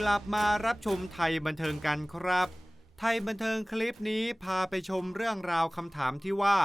กลับมารับชมไทยบันเทิงกันครับ ไทยบันเทิงคลิปนี้พาไปชมเรื่องราวคำถามที่ว่า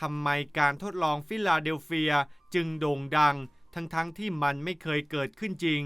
ทำไมการทดลองฟิลาเดลเฟียจึงโด่งดัง ทั้งๆทที่มันไม่เคยเกิดขึ้นจริง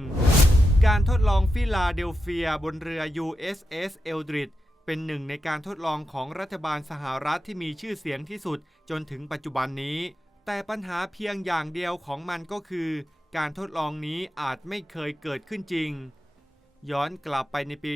การทดลองฟิลาเดลเฟียบนเรือ USS Eldridge เป็นหนึ่งในการทดลองของรัฐบาลสหรัฐที่มีชื่อเสียงที่สุดจนถึงปัจจุบันนี้ แต่ปัญหาเพียงอย่างเดียวของมันก็คือ การทดลองนี้อาจไม่เคยเกิดขึ้นจริง ย้อนกลับไปในปี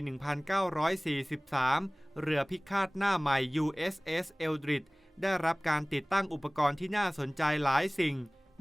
1943 เรือพิฆาตหน้าใหม่ USS Eldridge ได้รับการติดตั้งอุปกรณ์ที่น่าสนใจหลายสิ่ง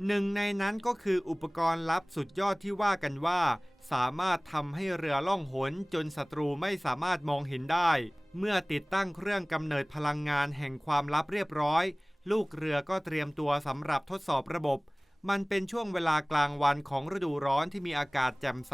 หนึ่งในนั้นก็คืออุปกรณ์ลับสุดยอดที่ว่ากันว่า สามารถทำให้เรือล่องหนจนศัตรูไม่สามารถมองเห็นได้ เมื่อติดตั้งเครื่องกำเนิดพลังงานแห่งความลับเรียบร้อย ลูกเรือก็เตรียมตัวสำหรับทดสอบระบบ มันเป็นช่วงเวลากลางวันของฤดูร้อนที่มีอากาศแจ่มใส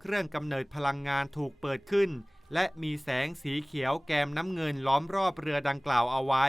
เครื่องกำเนิดพลังงานถูกเปิดขึ้น และมีแสงสีเขียวแกมน้ำเงินล้อมรอบเรือดังกล่าวเอาไว้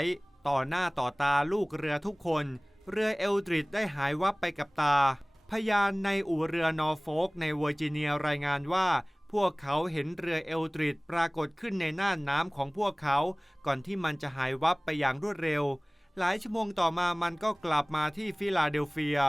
ต่อหน้าต่อตาลูกเรือทุกคน เรือเอลดริดได้หายวับไปกับตา พยานในอู่เรือนอร์โฟกในเวอร์จิเนียรายงานว่าพวกเขาเห็นเรือเอลดริดปรากฏขึ้นในน่านน้ำของพวกเขา ก่อนที่มันจะหายวับไปอย่างรวดเร็ว หลายชั่วโมงต่อมามันก็กลับมาที่ฟิลาเดลเฟีย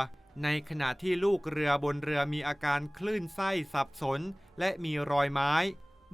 ในขณะที่ลูกเรือบนเรือมีอาการคลื่นไส้สับสน และมีรอยไม้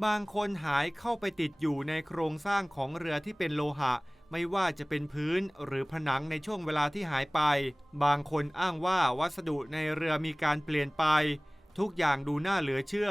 บางคนหายเข้าไปติดอยู่ในโครงสร้างของเรือที่เป็นโลหะ ไม่ว่าจะเป็นพื้นหรือผนังในช่วงเวลาที่หายไป บางคนอ้างว่าวัสดุในเรือมีการเปลี่ยนไป ทุกอย่างดูน่าเหลือเชื่อ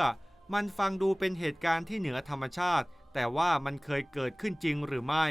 มันฟังดูเป็นเหตุการณ์ที่เหนือธรรมชาติ แต่ว่ามันเคยเกิดขึ้นจริงหรือไม่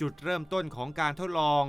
จุดเริ่มต้นของการทดลอง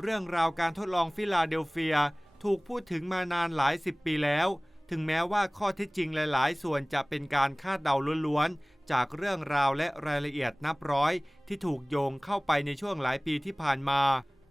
เรื่องราวการทดลองฟิลาเดลเฟีย ถูกพูดถึงมานานหลายสิบปีแล้ว ถึงแม้ว่าข้อเท็จจริงหลาย ๆ ส่วนจะเป็นการคาดเดาล้วนๆ จากเรื่องราวและรายละเอียดนับร้อย ที่ถูกโยงเข้าไปในช่วงหลายปีที่ผ่านมา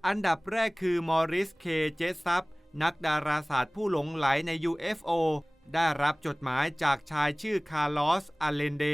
อันดับแรกคือมอริส เค เจสซับนักดาราศาสตร์ผู้หลงไหลใน UFO ได้รับจดหมายจากชายชื่อคาร์ลอสอเลนเด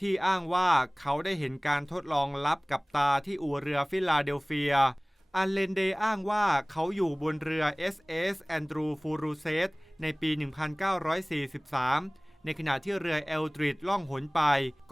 ที่อ้างว่าเขาได้เห็นการทดลองลับกับตาที่อู่เรือฟิลาเดลเฟีย อันเลนเดอ้างว่าเขาอยู่บนเรือ SS แอนดรูฟูรูเซสในปี 1943 ในขณะที่เรือเอลดริดล่องหนไป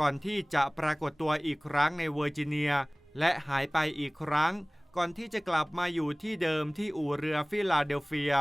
ก่อนที่จะปรากฏตัวอีกครั้งในเวอร์จิเนีย และหายไปอีกครั้ง ก่อนที่จะกลับมาอยู่ที่เดิมที่อู่เรือฟิลาเดลเฟีย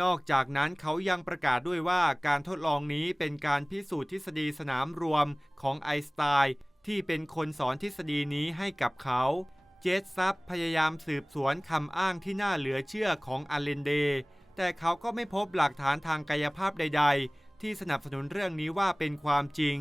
นอกจากนั้นเขายังประกาศด้วยว่าการทดลองนี้เป็นการพิสูจน์ทฤษฎีสนามรวมของไอน์สไตน์ที่เป็นคนสอนทฤษฎีนี้ให้กับเขา เจสซับพยายามสืบสวนคำอ้างที่น่าเหลือเชื่อของอเลนเด แต่เขาก็ไม่พบหลักฐานทางกายภาพใด ๆ ที่สนับสนุนเรื่องนี้ว่าเป็นความจริง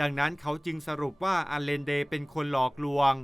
ดังนั้นเขาจึงสรุปว่าอเลนเดเป็นคนหลอกลวง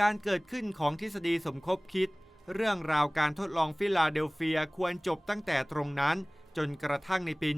การเกิดขึ้นของทฤษฎีสมคบคิด เรื่องราวการทดลองฟิลาเดลเฟียควรจบตั้งแต่ตรงนั้น จนกระทั่งในปี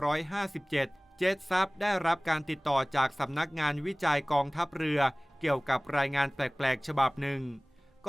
1957 เจสซับได้รับการติดต่อจากสำนักงานวิจัยกองทัพเรือ เกี่ยวกับรายงานแปลกๆ ฉบับหนึ่ง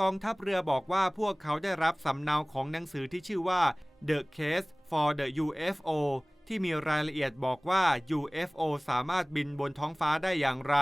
กองทัพเรือบอกว่าพวกเขาได้รับสำเนาของหนังสือที่ชื่อว่า The Case for the UFO ที่มีรายละเอียดบอกว่า UFO สามารถบินบนท้องฟ้าได้อย่างไร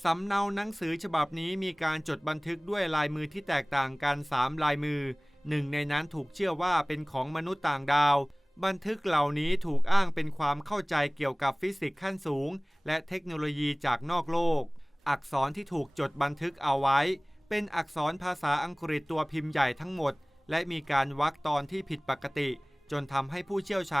สำเนาหนังสือฉบับนี้มีการจดบันทึกด้วยลายมือที่แตกต่างกัน 3 ลายมือ หนึ่งในนั้นถูกเชื่อว่าเป็นของมนุษย์ต่างดาว บันทึกเหล่านี้ถูกอ้างเป็นความเข้าใจเกี่ยวกับฟิสิกส์ขั้นสูง และเทคโนโลยีจากนอกโลก อักษรที่ถูกจดบันทึกเอาไว้ เป็นอักษรภาษาอังกฤษตัวพิมพ์ใหญ่ทั้งหมด และมีการวรรคตอนที่ผิดปกติ จนทำให้ผู้เชี่ยวชา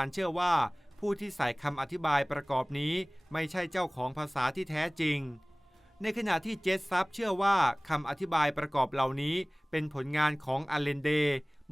ญเชื่อว่า ผู้ที่ใส่คำอธิบายประกอบนี้ ไม่ใช่เจ้าของภาษาที่แท้จริง ในขณะที่เจสซับเชื่อว่าคำอธิบายประกอบเหล่านี้ เป็นผลงานของอเลนเด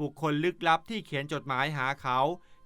บุคคลลึกลับที่เขียนจดหมายหาเขา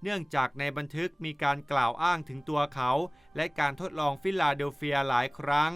เนื่องจากในบันทึกมีการกล่าวอ้างถึงตัวเขา และการทดลองฟิลาเดลเฟียหลายครั้ง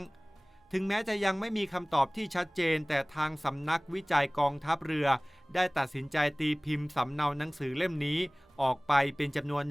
ถึงแม้จะยังไม่มีคำตอบที่ชัดเจน แต่ทางสำนักวิจัยกองทัพเรือ ได้ตัดสินใจตีพิมพ์สำเนาหนังสือเล่มนี้ ออกไปเป็นจำนวน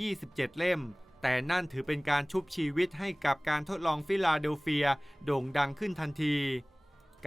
127 เล่ม แต่นั่นถือเป็นการชุบชีวิตให้กับการทดลองฟิลาเดลเฟีย โด่งดังขึ้นทันที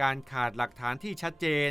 การขาดหลักฐานที่ชัดเจน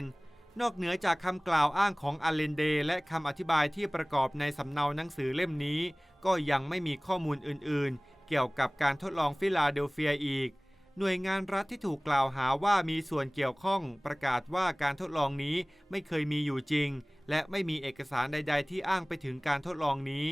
นอกเหนือจากคำกล่าวอ้างของอเลนเด และคำอธิบายที่ประกอบในสำเนาหนังสือเล่มนี้ ก็ยังไม่มีข้อมูลอื่น ๆ เกี่ยวกับการทดลองฟิลาเดลเฟียอีก หน่วยงานรัฐที่ถูกกล่าวหาว่ามีส่วนเกี่ยวข้องประกาศว่าการทดลองนี้ไม่เคยมีอยู่จริง และไม่มีเอกสารใด ๆ ที่อ้างไปถึงการทดลองนี้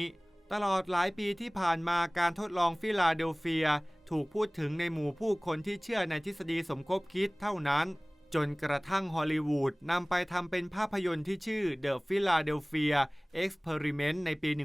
ตลอดหลายปีที่ผ่านมาการทดลองฟิลาเดลเฟีย ถูกพูดถึงในหมู่ผู้คนที่เชื่อในทฤษฎีสมคบคิดเท่านั้น จนกระทั่งฮอลลีวูดนำไปทำเป็นภาพยนตร์ที่ชื่อ The Philadelphia Experiment ในปี 1984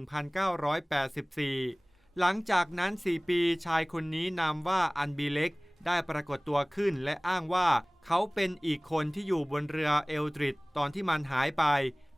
หลังจากนั้น 4 ปีชายคนนี้นามว่าอันบีเล็ก ได้ปรากฏตัวขึ้นและอ้างว่าเขาเป็นอีกคนที่อยู่บนเรือเอลตริดตอนที่มันหายไป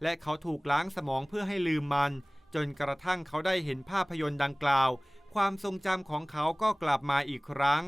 และเขาถูกล้างสมองเพื่อให้ลืมมัน จนกระทั่งเขาได้เห็นภาพยนตร์ดังกล่าว ความทรงจำของเขาก็กลับมาอีกครั้ง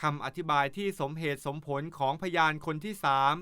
คำอธิบายที่สมเหตุสมผลของพยานคนที่สาม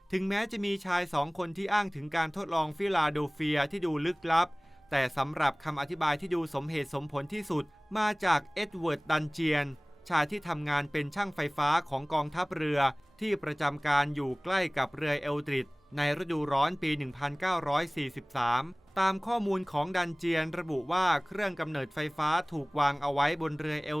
ถึงแม้จะมีชายสองคนที่อ้างถึงการทดลองฟิลาเดเฟียที่ดูลึกลับ แต่สำหรับคำอธิบายที่ดูสมเหตุสมผลที่สุดมาจากเอ็ดเวิร์ดดันเจียน ชายที่ทำงานเป็นช่างไฟฟ้าของกองทัพเรือ ที่ประจำการอยู่ใกล้กับเรือเอลตริดในฤดูร้อนปี 1943 ตามข้อมูลของดันเจียนระบุว่าเครื่องกำเนิดไฟฟ้าถูกวางเอาไว้บนเรือเอล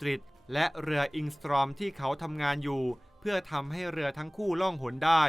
ตริดและเรืออิงสตรอมที่เขาทำงานอยู่ เพื่อทำให้เรือทั้งคู่ล่องหนได้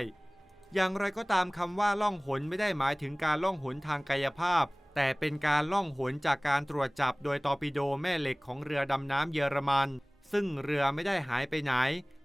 อย่างไรก็ตามคำว่าล่องหนไม่ได้หมายถึงการล่องหนทางกายภาพ แต่เป็นการล่องหนจากการตรวจจับโดยตอร์ปิโดแม่เหล็กของเรือดำน้ำเยอรมัน ซึ่งเรือไม่ได้หายไปไหน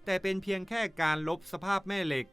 แต่เป็นเพียงแค่การลบสภาพแม่เหล็ก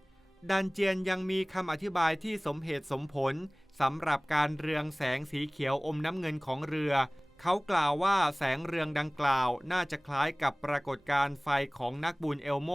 ดันเจียนยังมีคำอธิบายที่สมเหตุสมผลสำหรับการเรืองแสงสีเขียวอมน้ำเงินของเรือ เขากล่าวว่าแสงเรืองดังกล่าวน่าจะคล้ายกับปรากฏการณ์ไฟของนักบุญเอลโม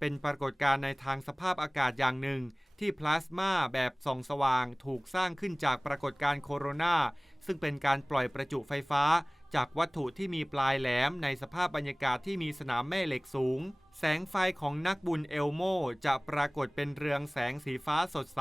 เป็นปรากฏการณ์ในทางสภาพอากาศอย่างหนึ่ง ที่พลาสมาแบบส่องสว่างถูกสร้างขึ้นจากปรากฏการณ์โคโรนาซึ่งเป็นการปล่อยประจุไฟฟ้า จากวัตถุที่มีปลายแหลมในสภาพบรรยากาศที่มีสนามแม่เหล็กสูง แสงไฟของนักบุญเอลโม จะปรากฏเป็นเรืองแสงสีฟ้าสดใส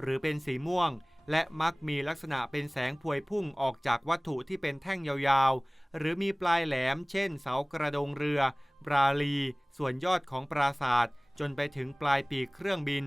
หรือเป็นสีม่วง และมักมีลักษณะเป็นแสงพวยพุ่งออกจากวัตถุที่เป็นแท่งยาวๆ หรือมีปลายแหลม เช่น เสากระดงเรือบราลี ส่วนยอดของปราศาสาทจนไปถึงปลายปีกเครื่องบิน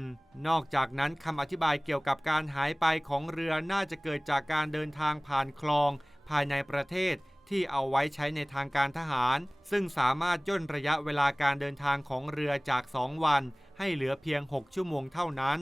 นอกจากนั้นคำอธิบายเกี่ยวกับการหายไปของเรือน่าจะเกิดจากการเดินทางผ่านคลอง ภายในประเทศ ที่เอาไว้ใช้ในทางการทหาร ซึ่งสามารถย่นระยะเวลาการเดินทางของเรือจาก 2 วัน ให้เหลือเพียง 6 ชั่วโมงเท่านั้น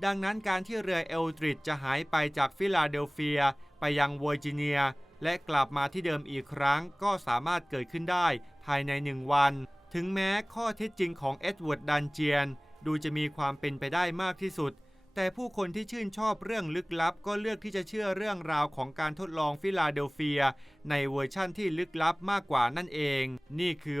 ดังนั้นการที่เรือเอลตริดจะหายไปจากฟิลาเดลเฟีย ไปยังเวอร์จิเนีย และกลับมาที่เดิมอีกครั้งก็สามารถเกิดขึ้นได้ภายในหนึ่งวัน ถึงแม้ข้อเท็จจริงของเอ็ดเวิร์ดดันเจียนดูจะมีความเป็นไปได้มากที่สุด แต่ผู้คนที่ชื่นชอบเรื่องลึกลับ ก็เลือกที่จะเชื่อเรื่องราวของการทดลองฟิลาเดลเฟีย ในเวอร์ชั่นที่ลึกลับมากกว่านั่นเอง นี่คือ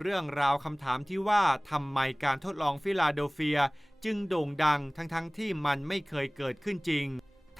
เรื่องราวคำถามที่ว่าทำไมการทดลองฟิลาเดลเฟีย จึงโด่งดังทั้งๆทที่มันไม่เคยเกิดขึ้นจริง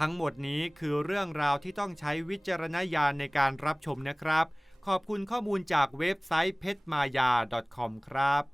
ทั้งหมดนี้คือเรื่องราวที่ต้องใช้วิจารณญาณในการรับชมนะครับ ขอบคุณข้อมูลจากเว็บไซต์เพชรมายา .com ครับ